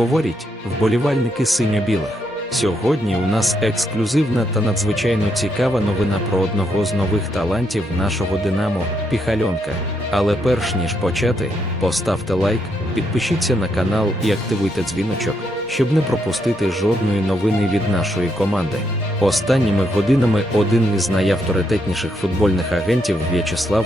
говорять вболівальники синьо-білих. Сьогодні у нас ексклюзивна та надзвичайно цікава новина про одного з нових талантів нашого Динамо Піхальонка. Але перш ніж почати, поставте лайк, підпишіться на канал і активуйте дзвіночок, щоб не пропустити жодної новини від нашої команди. Останніми годинами один із найавторитетніших футбольних агентів В'ячеслав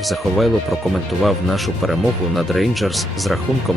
Заховайло прокоментував нашу перемогу над Рейнджерс з рахунком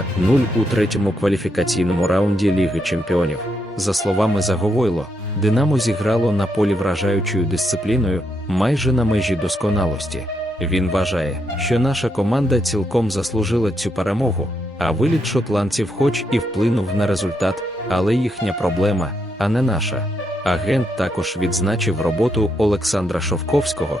2-0 у третьому кваліфікаційному раунді Ліги Чемпіонів. За словами Заговойло, Динамо зіграло на полі вражаючою дисципліною, майже на межі досконалості. Він вважає, що наша команда цілком заслужила цю перемогу, а виліт шотландців, хоч і вплинув на результат, але їхня проблема, а не наша. Агент також відзначив роботу Олександра Шовковського,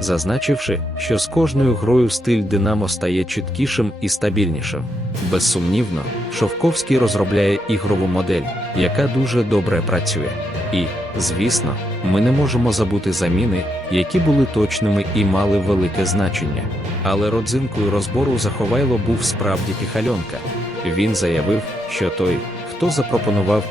зазначивши, що з кожною грою стиль Динамо стає чіткішим і стабільнішим. Безсумнівно, Шовковський розробляє ігрову модель, яка дуже добре працює. І, звісно, ми не можемо забути заміни, які були точними і мали велике значення. Але родзинкою розбору Заховайло був справді піхальонка. Він заявив, що той, хто запропонував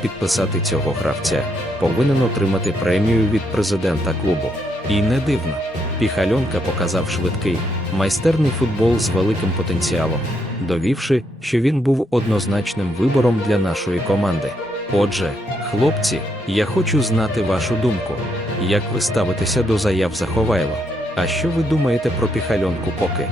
підписати цього гравця, повинен отримати премію від президента клубу. І не дивно, піхальонка показав швидкий, майстерний футбол з великим потенціалом, довівши, що він був однозначним вибором для нашої команди. Отже, хлопці, я хочу знати вашу думку. Як ви ставитеся до заяв Заховайло? А що ви думаєте про піхальонку поки?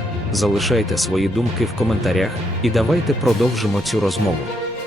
Залишайте свої думки в коментарях і давайте продовжимо цю розмову.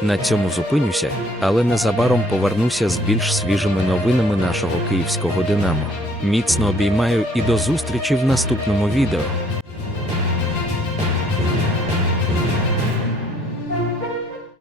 На цьому зупинюся, але незабаром повернуся з більш свіжими новинами нашого київського Динамо. Міцно обіймаю і до зустрічі в наступному відео.